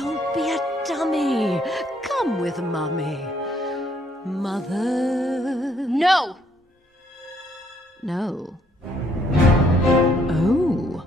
Don't be a dummy. Come with Mummy. Mother. No! No. Oh.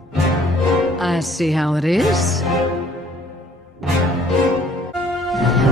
I see how it is.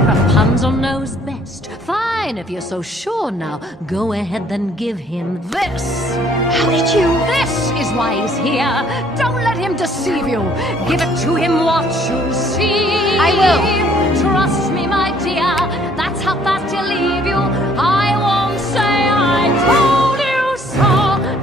Rapunzel knows best. Fine, if you're so sure now. Go ahead, then give him this. How did you? This is why he's here. Don't let him deceive you. Give it to him, watch you see. I will. Trust me, my dear. That's how fast he'll leave you. I won't say I told you so.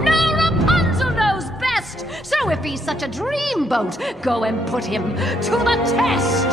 No, Rapunzel knows best. So if he's such a dreamboat, go and put him to the test.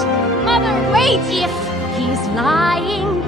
Mother, wait! If he's lying,